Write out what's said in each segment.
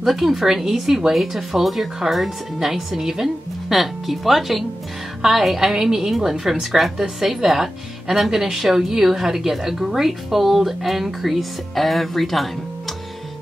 Looking for an easy way to fold your cards nice and even? Keep watching. Hi, I'm Amy England from Scrap This Save That, and I'm going to show you how to get a great fold and crease every time.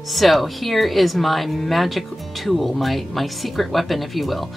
So here is my magic tool, my, my secret weapon, if you will.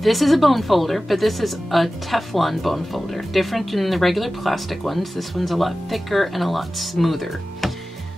This is a bone folder, but this is a Teflon bone folder. Different than the regular plastic ones. This one's a lot thicker and a lot smoother.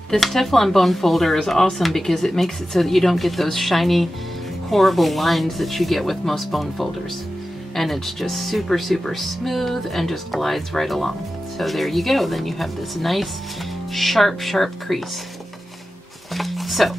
This Teflon bone folder is awesome because it makes it so that you don't get those shiny, horrible lines that you get with most bone folders. And it's just super, super smooth and just glides right along. So there you go. Then you have this nice, sharp, sharp crease. So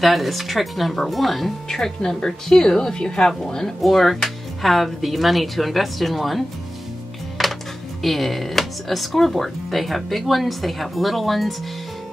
that is trick number one. Trick number two, if you have one or have the money to invest in one, is a scoreboard. They have big ones, they have little ones.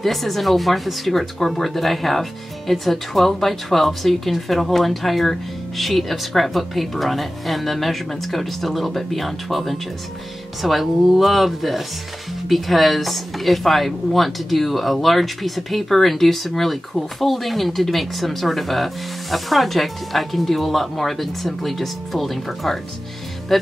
This is an old Martha Stewart scoreboard that I have. It's a 12 by 12, so you can fit a whole entire sheet of scrapbook paper on it, and the measurements go just a little bit beyond 12 inches. So I love this because if I want to do a large piece of paper and do some really cool folding and to make some sort of a, a project, I can do a lot more than simply just folding for cards. But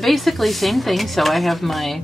basically same thing, so I have my,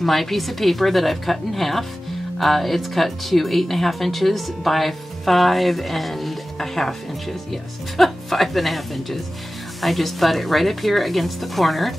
my piece of paper that I've cut in half uh, it's cut to eight and a half inches by five and a half inches. Yes, five and a half inches. I just butt it right up here against the corner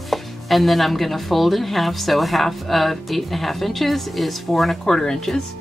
and then I'm going to fold in half. So half of eight and a half inches is four and a quarter inches.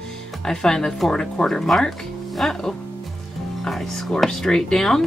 I find the four and a quarter mark. Uh oh I score straight down.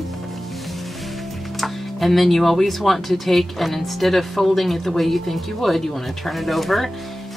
And then you always want to take and instead of folding it the way you think you would, you want to turn it over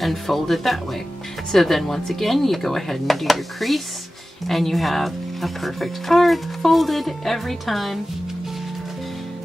and fold it that way. So then once again, you go ahead and do your crease and you have a perfect card folded every time.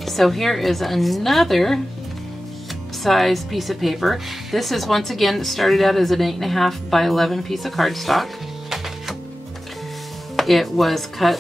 So here is another size piece of paper. This is once again started out as an 8.5 by 11 piece of cardstock. It was cut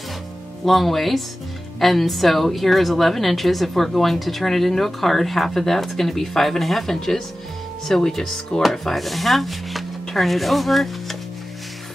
long ways and so here is 11 inches. If we're going to turn it into a card, half of that's going to be five and a half inches. So we just score a five and a half, turn it over,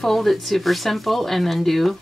fold it super simple, and then do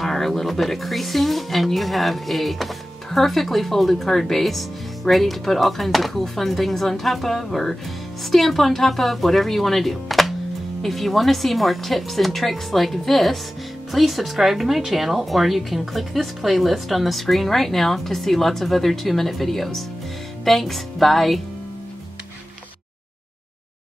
our little bit of creasing, and you have a perfectly folded card base ready to put all kinds of cool fun things on top of or stamp on top of, whatever you want to do. If you want to see more tips and tricks like this, please subscribe to my channel or you can click this playlist on the screen right now to see lots of other two minute videos. Thanks, bye.